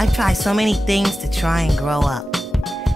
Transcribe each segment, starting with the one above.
I've tried so many things to try and grow up,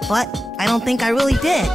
but I don't think I really did.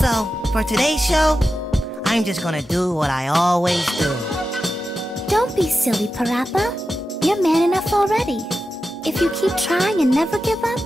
So, for today's show, I'm just gonna do what I always do. Don't be silly, Parappa. You're man enough already. If you keep trying and never give up,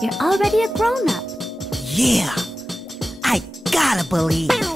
you're already a grown up. Yeah! I gotta believe.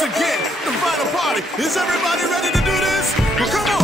Once again. The final party. Is everybody ready to do this? Well, come on.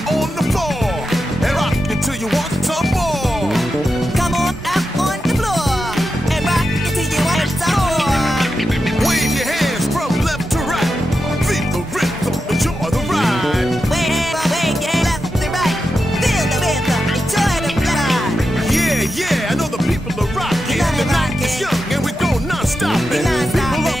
Come on.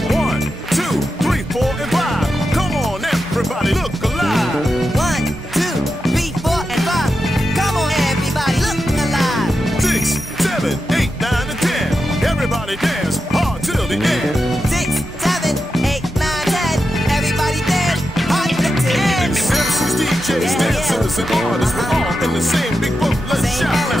One, two, three, four, and five. Come on, everybody, look alive. One, two, three, four, and five. Come on, everybody, look alive. Six, seven, eight, nine, and ten. Everybody dance hard till the end. Six, seven, eight, nine, ten. Everybody dance hard to the end. MCs, DJs, dancers, and artists, we're all in the same big boat. Let's shout now.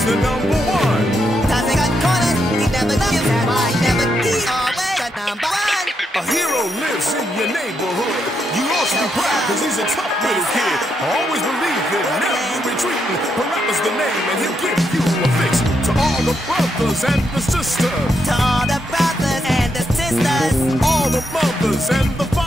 Always the number one. Doesn't cut corners, he never gives why he never he's always the number one. A hero lives in your neighborhood. You ought to be proud cause he's a tough little kid. Always believe it, never retreating. Parappa's the name and he'll give you a fix. To all the brothers and the sisters. To all the brothers and the sisters, all the mothers and the fathers.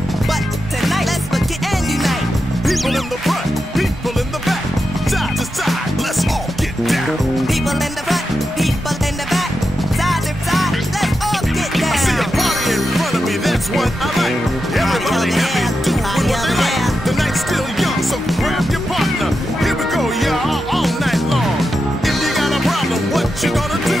Everybody what they like. The night's still young, so grab your partner. Here we go, y'all, all night long. If you got a problem, what you gonna do?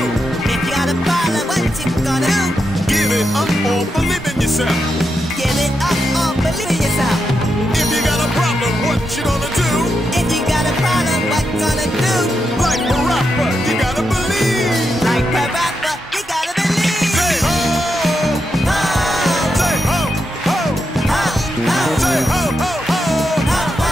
If you got a problem, what you gonna do? Give it up or believe in yourself. Give it up or believe in yourself. If you got a problem, what you gonna do?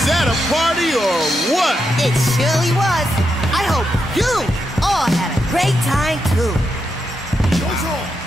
Was that a party or what? It surely was. I hope you all had a great time too. And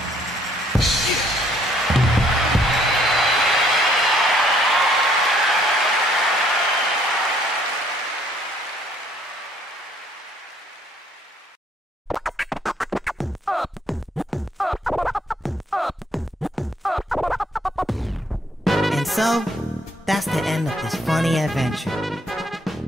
that's the end of this funny adventure.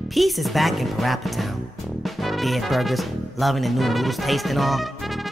Peace is back in Parappa Town. Beard Burgers, loving the new noodles taste and all.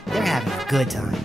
They're having a good time.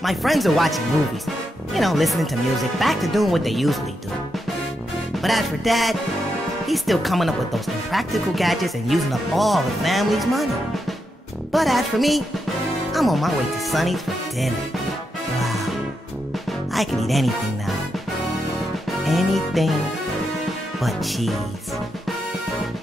My friends are watching movies, you know, listening to music, back to doing what they usually do. But as for Dad, he's still coming up with those impractical gadgets and using up all the family's money. But as for me, I'm on my way to Sunny's for dinner. Wow. I can eat anything now. Anything but cheese.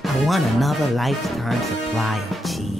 I want another lifetime supply of cheese.